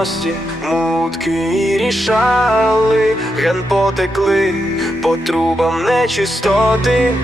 90-ті мутки рішали, ген потекли по трубам нечистоти,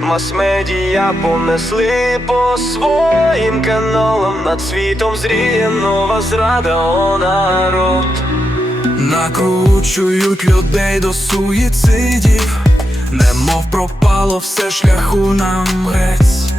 мас-медіа понесли по своїм каналам, над світом зріє нова зрада, о народ. Накручують людей до суїцидів, немов пропало все шляху нам грець,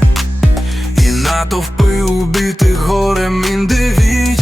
і натовпи убитих горем індивідів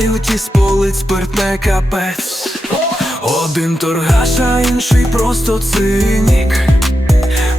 змітають із полиць спиртне капець. Один торгаш, а інший просто цинік,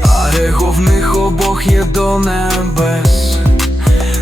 а его в них обох є до небес.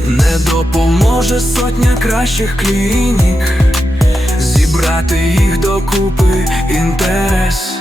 Не допоможе сотня кращих клінік Зібрати їх докупи інтерес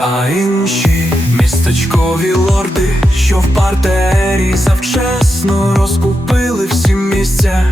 А інші містечкові лорди, що в партері завчасно розкупили всі місця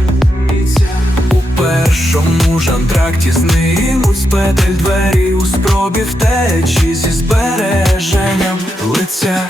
першому ж антракті знимуть з петель двері у спробі втечі зі збереженням лиця.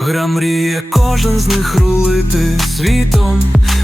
Гра мріє кожен з них рулити світом,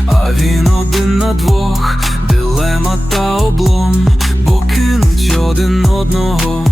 а він один на двох, дилема та облом, бо кинуть один одного,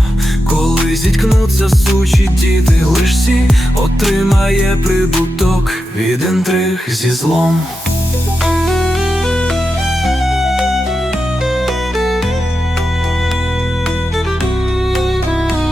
коли зіткнуться сучі діти, лиш всі отримає прибуток від інтриг зі злом.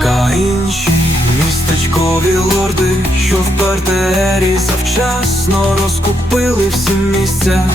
Та інші містечкові лорди, що в партері завчасно розкупили всі місця.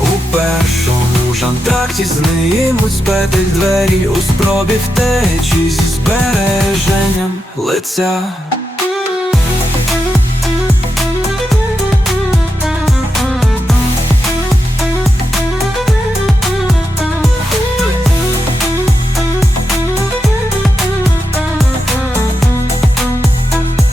У першому жантракті антракті знимуть з петель двері у спробі втечі зі збереженням лиця.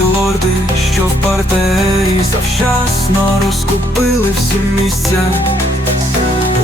Лорди, що в партері завчасно розкупили всі місця.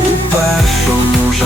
У першому ж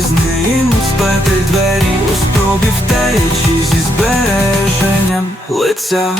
з ним спети двері у спробі втечі зі збереженням лиця.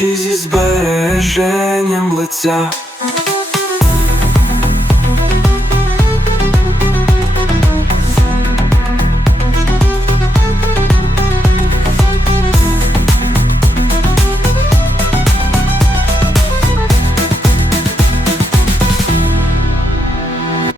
Втечі зі збереженням лиця.